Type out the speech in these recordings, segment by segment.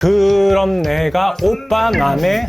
그럼 내가 오빠 맘에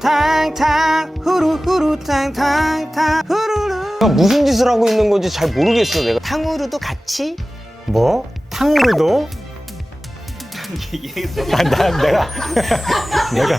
탕탕 후루 후루 탕탕 탕 후루루 야, 무슨 짓을 하고 있는 건지 잘 모르겠어 내가 탕후루도 같이 뭐? 탕후루도? 아, 나, 내가 내가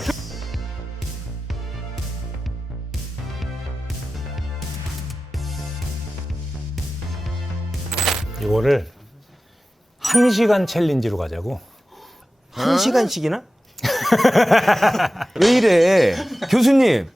이거를 한 시간 챌린지로 가자고. 한 시간씩이나? 왜 이래 교수님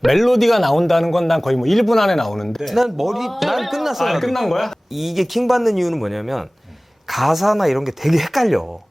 멜로디가 나온다는 건 난 거의 뭐 1분 안에 나오는데. 난 머리 난 끝났어 아, 나도. 끝난 거야? 이게 킹 받는 이유는 뭐냐면 가사나 이런 게 되게 헷갈려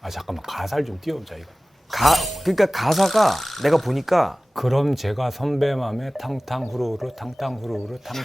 아 잠깐만 가사를 좀 띄워보자 이거. 가 그러니까 가사가 내가 보니까 그럼 제가 선배 맘에 탕탕 후루후루 탕탕 후루후루 탕탕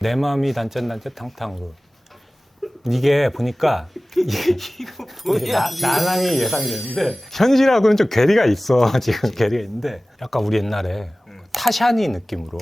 내 마음이 단짠단짠 탕탕 후루 이게 보니까 이게, 이게 나, 나랑이 예상되는데 현실하고는 좀 괴리가 있어 지금 괴리가 있는데. 약간 우리 옛날에 타샤니 느낌으로.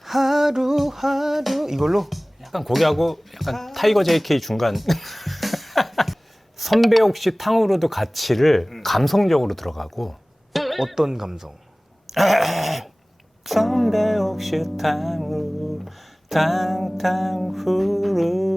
하루 하루. 이걸로? 약간 고기하고 약간 타이거 JK 중간. 선배 혹시 탕후루도 가치를 감성적으로 들어가고. 어떤 감성? 선배 혹시 탕후루 탕탕 후루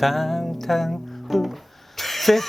탕탕 후 세-.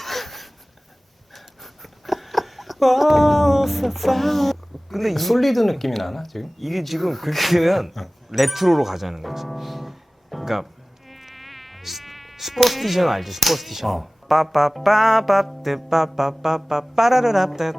근데 이, 솔리드 느낌이 나나 지금? 이게 지금 그렇게 되면 레트로로 가자는 거지 그러니까 스- 슈퍼스티션 알지 슈퍼스티션 어. 빠빠빠빠뜨 빠빠빠빠 빠라르랍따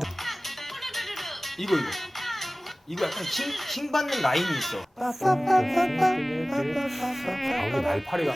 이거 이거 이거 약간 킹, 킹 받는 라인이 있어 아 우리 날파리가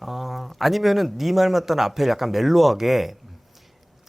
아, 아니면은 네 말 맞다는 앞에 약간 멜로하게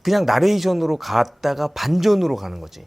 그냥 나레이션으로 갔다가 반전으로 가는 거지.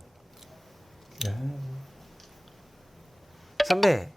선배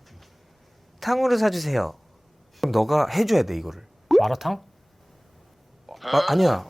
탕후루 사주세요. 그럼 너가 해줘야 돼 이거를. 마라탕? 아, 아니야.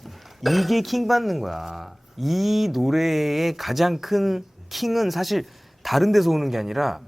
이게 킹 받는 거야 이 노래의 가장 큰 킹은 사실 다른 데서 오는 게 아니라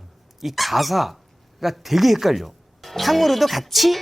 이 가사가 되게 헷갈려. 탕후루도 같이?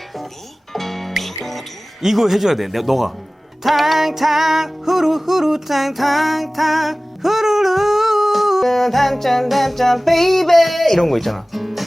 이거 해줘야 돼 내가 너가. 탕탕 후루 후루 탕탕탕 후루루. 탕짠 탕짠 베이베. 이런 거 있잖아.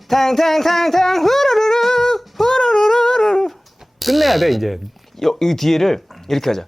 탕탕탕탕 후루루루 후루루루루. 끝내야 돼 이제. 여, 이 뒤에를 이렇게 하자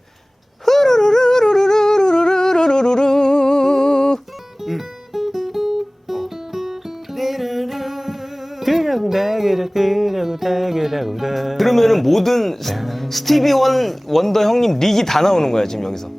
그러면은 모든 스- 스티비 원 원더 형님 릭이 다 나오는 거야 지금 여기서?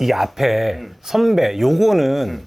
이 앞에 선배 요거는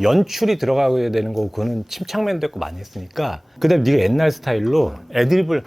연출이 들어가야 되는 거고 그거는 침착맨도 했고 많이 했으니까. 그다음에 네가 옛날 스타일로 애드립을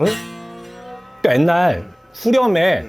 응? 그러니까 옛날 후렴에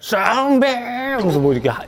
쌍배 하면서 뭐 이렇게 하-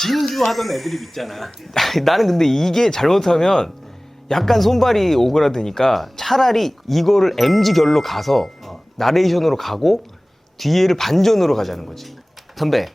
진주하던 애드립 있잖아. 나는 근데 이게 잘못하면 약간 손발이 오그라드니까 차라리 이거를 MG 결로 가서 어. 나레이션으로 가고 뒤에를 반전으로 가자는 거지. 선배,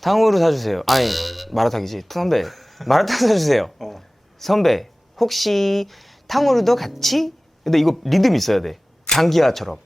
탕후루 사주세요. 아니 마라탕이지. 선배, 마라탕 사주세요. 어. 선배, 혹시 탕후루도 같이? 근데 이거 리듬 있어야 돼. 장기하처럼.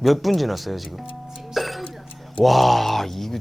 몇 분 지났어요 지금? 와 이거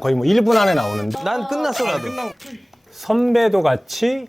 거의 뭐 1분 안에 나오는데 난 끝났어 나도. 선배도 같이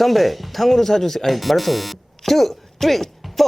선배 탕후루 사주세요. 아니 마라탕. 2, 3, 4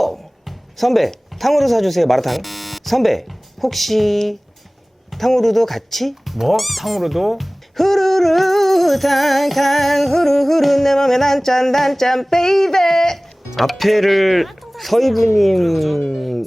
선배 탕후루 사주세요 마라탕. 선배 혹시 탕후루도 같이? 뭐? 탕후루도? 후루루 탕탕 후루후루 내 맘에 난짠 난짠 베이베 앞에를 서이부님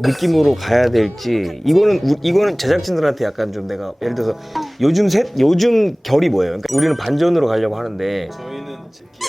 느낌으로 가야 될지 이거는 우- 이거는 제작진들한테 약간 좀 내가 예를 들어서 요즘 셋 요즘 결이 뭐예요? 그러니까 우리는 반전으로 가려고 하는데 저희는 제끼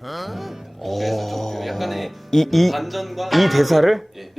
어... 약간의 이, 이, 반전과 이 대사를? 예.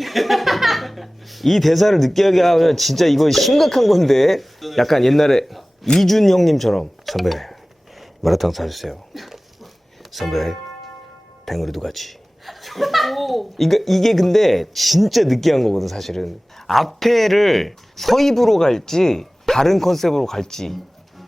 이 대사를 느끼하게 하면 진짜 이거 심각한 건데. 약간 옛날에 이준 형님처럼. 선배 마라탕 사주세요. 선배 탱우리도 같이. 이게, 이게 근데 진짜 느끼한 거거든 사실은. 앞에를 서입으로 갈지 다른 컨셉으로 갈지.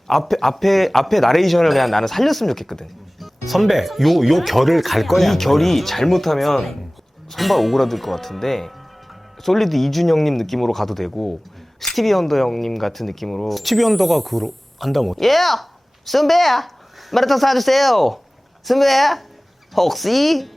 앞에 앞에 앞에 나레이션을 그냥 나는 살렸으면 좋겠거든. 선배 요 요 결을 갈 거냐? 이안 결이 잘못하면 선발 오그라들 것 같은데 솔리드 이준영님 느낌으로 가도 되고 스티비 언더 형님 같은 느낌으로? 스티비 언더가 그로 한다면 예, 선배야, 마라탕 사주세요. 선배야, 혹시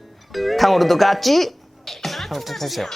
탕후루도 같이? 한번 해주세요.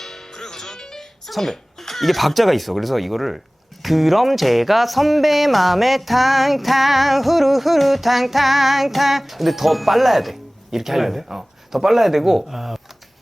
선배 이게 박자가 있어. 그래서 이거를 그럼 제가 선배 맘에 탕탕 후루후루 탕탕탕 근데 더 빨라야 돼. 이렇게 빨라야 하려면 돼? 어, 더 빨라야 되고 아,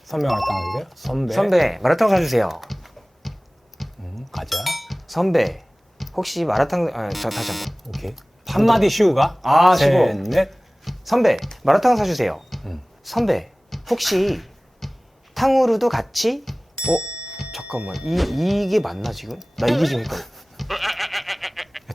선배 마라탕 하세요? 선배. 선배 마라탕 사주세요. 음, 가자. 선배 혹시 마라탕 아, 자 다시 한번 오케이. 한마디 쉬우가. 아, 셋. 넷. 선배 마라탕 사주세요. 음. 선배 혹시 탕후루도 같이? 어 잠깐만 이 이게 맞나 지금? 나 이게 지금 헷갈려.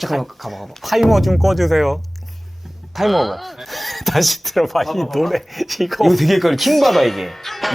잠깐만 가봐 가봐. 타이머 좀 꺼주세요. 타이머가 다시 들어봐 이 노래 이거. 이거 되게 헷갈려. 킹 받아 이게.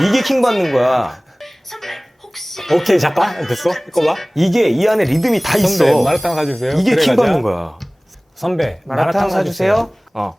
이게 킹 받는 거야. 선배 혹시 오케이 잠깐 됐어. 이거 봐. 이게 이 안에 리듬이 다 있어. 선배 마라탕 사주세요. 이게 그래 킹 가자. 받는 거야. 선배 마라탕 사주세요. 어.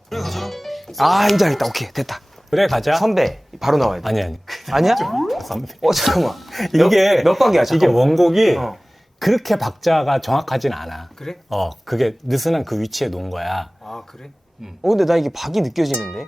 아 이제 알겠다. 오케이 됐다. 그래 가자. 선배 바로 나와야 돼. 아니 아니. 아니야? 선배. 어 잠깐만. 이게 몇, 몇 박이야? 이게 잠깐만. 원곡이 어. 그렇게 박자가 정확하진 않아. 그래? 어 그게 느슨한 그 위치에 놓은 거야. 아 그래? 음. 어 근데 나 이게 박이 느껴지는데?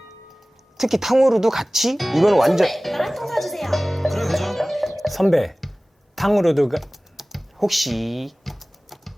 특히 탕후루도 같이? 이거는 완전 마라탕 사주세요. 선배 탕후루도 가- 혹시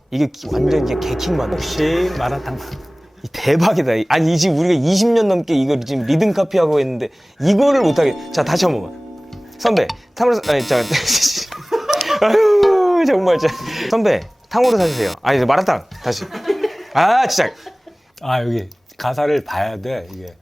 이게 기- 완전 이게 개킹 받네. 혹시 마라탕 이 대박이다. 이- 아니 이 지금 우리가 20년 넘게 이거 지금 리듬 카피 하고 했는데 이거를 못하게. 자 다시 한 번만. 선배 탕후루 사- 아니 자 아유 정말 자 선배 탕후루 사주세요. 아니 이제 마라탕 다시. 아 진짜 아 여기 가사를 봐야 돼 이게.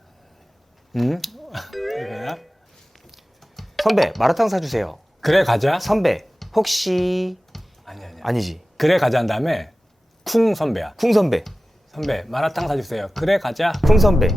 음? 이거야? 선배 마라탕 사주세요. 그래 가자. 선배 혹시 아니 아니. 아니지 그래 가자 한 다음에 쿵 선배야. 쿵 선배 선배 마라탕 사주세요. 그래 가자. 쿵 선배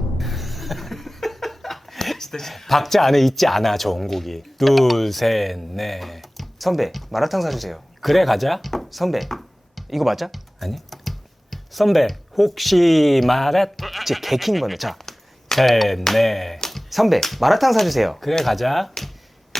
박자 안에 있지 않아 저 원곡이. 둘, 셋, 넷. 선배 마라탕 사주세요. 그래 가자. 선배 이거 맞아? 아니? 선배 혹시 마라 진짜 개킹 받네. 자 셋, 넷. 선배 마라탕 사주세요. 그래 가자.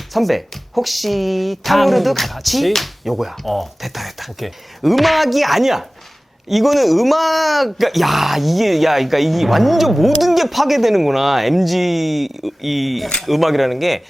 선배 혹시 탕후루도 탕후루 같이? 같이? 요거야. 어. 됐다 됐다. 오케이. 음악이 아니야. 이거는 음악 야 이게 야 그러니까 이게 완전 모든 게 파괴되는구나. MG 이 음악이라는 게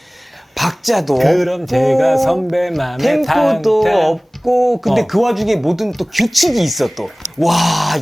박자도 그럼 제가 없고, 선배 맘에 템포도 탕탕. 없고 근데 어. 그 와중에 모든 또 규칙이 있어 또. 와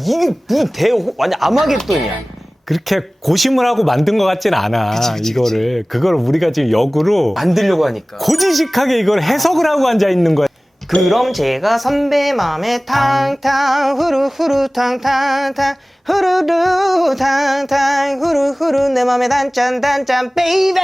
이게 무슨 대 완전 아마겟돈이야. 그렇게 고심을 하고 만든 것 같진 않아. 그치, 그치, 이거를 그걸 우리가 지금 역으로 만들려고 하니까. 고지식하게 이걸 해석을 하고 앉아 있는 거야. 그럼 제가 선배 맘에 탕탕 후루후루 탕탕탕 후루루 탕탕 후루후루 내 맘에 단짠 단짠 베이베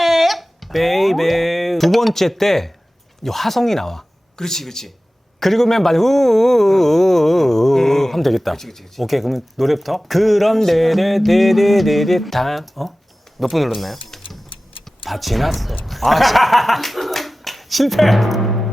베이베 두 번째 때 이 화성이 나와. 그렇지 그렇지. 그리고 맨 마지막에 우우우우우 하면 되겠다. 그치, 그치, 그치. 오케이 그러면 노래부터. 그럼 데레데레데레 탕 어? 몇 분 눌렀나요? 다 지났어. 아 실패.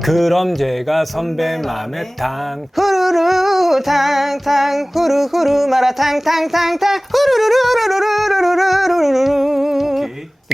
그럼 제가 선배 맘에 탕 후루루 탕탕 후루후루 마라 탕 탕탕탕 후루루루루루루루루루루루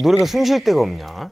노래가 숨 쉴 데가 없냐?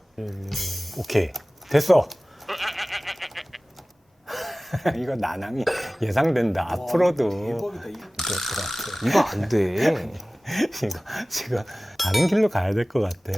오케이 됐어. 이거 나낭이 예상된다. 앞으로도 이거 안 돼. 이거 지금 다른 길로 가야 될 것 같아.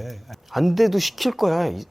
안 돼도 시킬 거야. 이-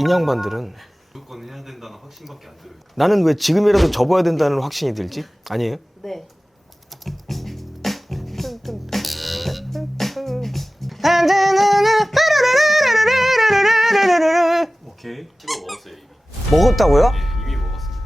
인양반들은. 무조건 해야 된다는 확신밖에 안 들어요. 나는 왜 지금이라도 접어야 된다는 확신이 들지? 아니에요? 네. 오케이. 씹어 먹었어요 이미. 먹었다고요? 예, 이미 먹었습니다.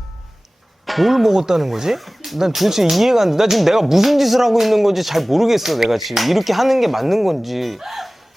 뭘 먹었다는 거지? 난 도대체 이해가 안 돼. 나 지금 내가 무슨 짓을 하고 있는 건지 잘 모르겠어. 내가 지금 이렇게 하는 게 맞는 건지.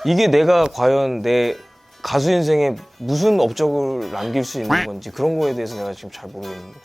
이게 내가 과연 내 가수 인생에 무슨 업적을 남길 수 있는 건지 그런 거에 대해서 내가 지금 잘 모르겠는데.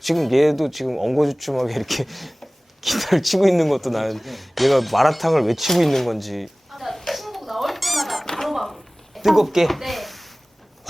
지금 얘도 지금 엉거주춤하게 이렇게 기타를 치고 있는 것도 나는 얘가 마라탕을 왜 치고 있는 건지. 아, 나 신곡 나올 때마다 물어봐고 뜨겁게. 네.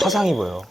화상이 보여.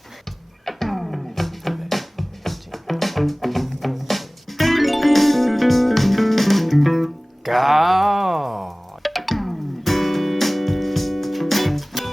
가.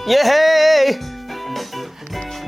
예헤이.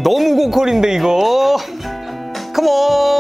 너무 고퀄인데 이거. 컴온.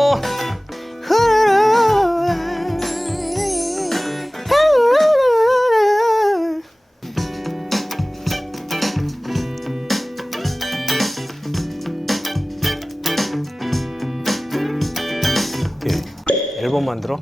만들어?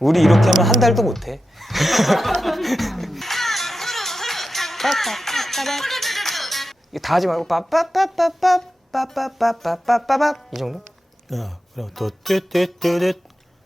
우리 이렇게 하면 한 달도 못해 이거 다 하지 말고 빠빠빠빠빠 빠빠빠빠빠빠빠 이 정도? 야, 그럼 또 뚜뚜뚜뚜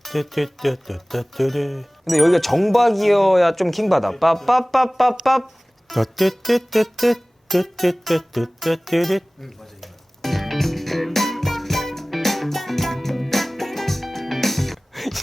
뚜뚜뚜뚜뚜뚜 근데 여기가 정박이어야 좀 킹받아 빠빠빠빠빠 또 뚜뚜뚜뚜 뚜뚜뚜뚜뚜뚜 이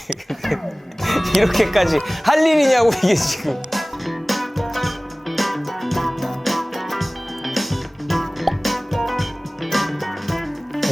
이렇게까지 할 일이냐고 이게 지금.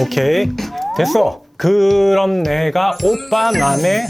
오케이 됐어. 그럼 내가 오빠 맘에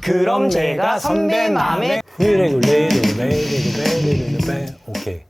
그럼 제가 선배 맘에 휘레굴레르레르레르레 오케이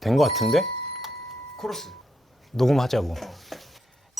된 거 같은데? 코러스 녹음하자고.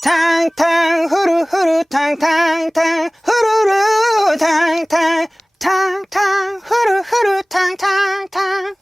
탕탕 후루 후루 탕탕탕 후루루 탕탕 탕탕 후루 후루 탕탕탕.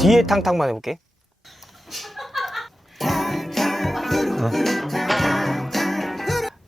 뒤에 탕탕만 해볼게.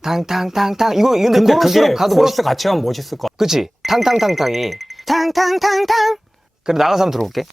탕탕탕탕 이거 이거 근데, 근데 코러스로 그게 가도 코러스 멋있 같이 가면 멋있을 것 같아. 그치? 탕탕탕탕이. 탕탕탕탕. 그래 나가서 한번 들어볼게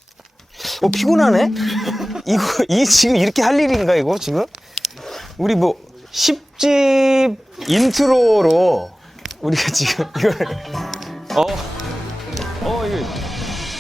어 피곤하네? 이거 이 지금 이렇게 할 일인가 이거 지금? 우리 뭐 10집 인트로로 우리가 지금 이걸 어 어 이거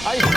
아 이거.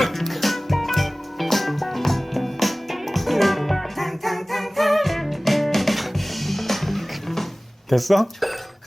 됐어?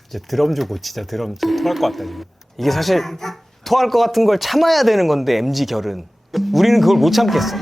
이제 드럼 주고 진짜 드럼 진짜 토할 것 같다 지금. 이게 사실 토할 것 같은 걸 참아야 되는 건데 MG 결은 우리는 그걸 못 참겠어.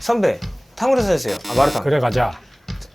선배 탕후루 사주세요. 아 마라탕. 그래 가자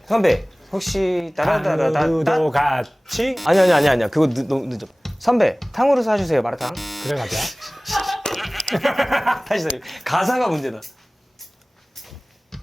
선배 혹시 따라따라따 하루도 같이 아니 아니 아니 아니야 그거 늦, 너무 늦어. 선배 탕후루 사주세요 마라탕. 그래 가자 다시 다시 가사가 문제다.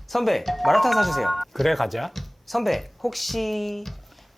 선배 마라탕 사주세요. 그래 가자 선배 혹시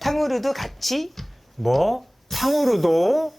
탕후루도 같이? 뭐 탕후루도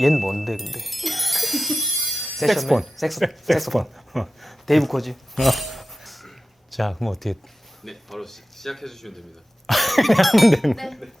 얜 뭔데 근데? 색스폰. 섹스 색스폰 섹스폰. 어. 데이브 코즈. 자 그럼 어떻게 네, 바로 시, 시작해 주시면 됩니다.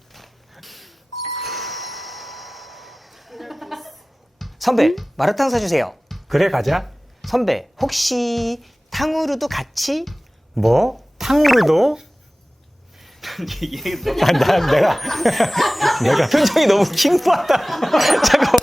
선배 마라탕 사주세요. 그래 가자 선배 혹시 탕후루도 같이? 뭐 탕후루도 아, 나, 내가 내가 표정이 너무 킹받다. 잠깐.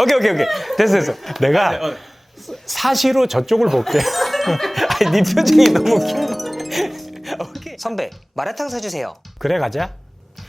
오케이 오케이 오케이. 됐어 됐어. 내가 사시로 저쪽을 볼게 아니 네 표정이 너무 킹. 오케이. 선배 마라탕 사주세요. 그래 가자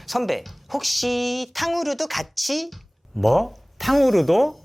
선배 혹시 탕후루도 같이? 뭐 탕후루도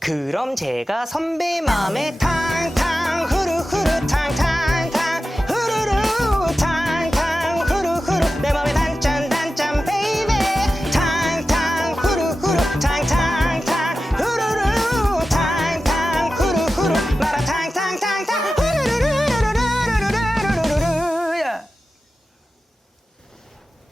그럼 제가 선배 맘에 탕탕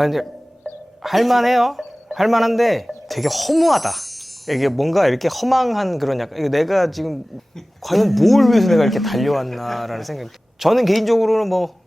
아 근데 할만해요. 할만한데 되게 허무하다. 이게 뭔가 이렇게 허망한 그런 약간 이거 내가 지금 과연 뭘 위해서 내가 이렇게 달려왔나라는 생각. 저는 개인적으로는 뭐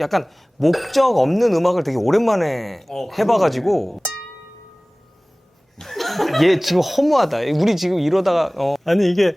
약간 목적 없는 음악을 되게 오랜만에 해봐가지고 얘 지금 허무하다. 우리 지금 이러다가 어, 아니 이게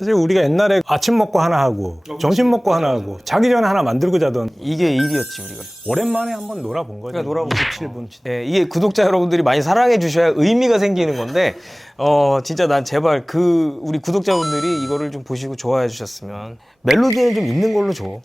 사실 우리가 옛날에 아침 먹고 하나 하고 점심 먹고 하나 하고 자기 전에 하나 만들고 자던 이게 일이었지 우리가. 오랜만에 한번 놀아본 거죠 그러니까 놀아본 27분 예, 이게 구독자 여러분들이 많이 사랑해 주셔야 의미가 생기는 건데 어 진짜 난 제발 그 우리 구독자분들이 이거를 좀 보시고 좋아해 주셨으면 멜로디는 좀 있는 걸로 줘.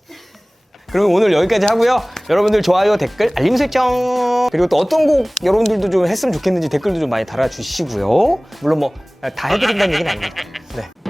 그럼 오늘 여기까지 하고요. 여러분들 좋아요, 댓글, 알림 설정 그리고 또 어떤 곡 여러분들도 좀 했으면 좋겠는지 댓글도 좀 많이 달아주시고요. 물론 뭐 다 해드린다는 얘기는 아닙니다. 네.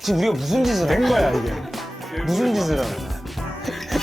지금 우리가 무슨 짓을 한된 거야 이게 무슨 짓을 하는 거야?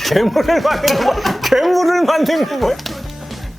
괴물을 만든 거 괴물을 만든 거 뭐야?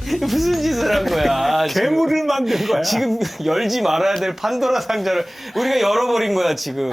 무슨 짓을 한 거야? 지금. 괴물을 만든 거야. 지금 열지 말아야 될 판도라 상자를 우리가 열어버린 거야 지금.